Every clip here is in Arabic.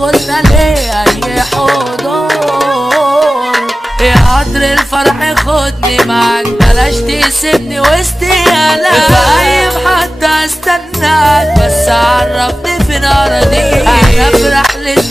قلنا ليه اي حضور. يا قدر الفرح خدني معاك بلاش تسيبني وسط يالا. غايب حتى استناك بس عرفني فين اراضيك أنا في رحلة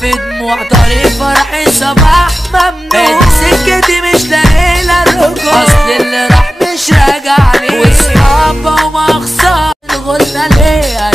في دموع طريق فرحي صباح ممنوع. سكتي مش لاقي لها رجوع أصل اللي راح مش راجع لي وأصحابه ومخسر قلنا ليه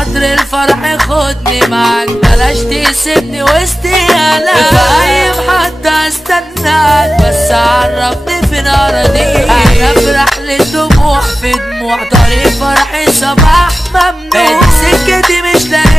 قدر الفرح خدني معاك. بلاش تسيبني وسط يالا غايب حتى استناك. بس عرفني فين اراضيك أنا في رحلة دموع في دموع. طريق فرحي صباح ممنوع. سكتي مش لاقي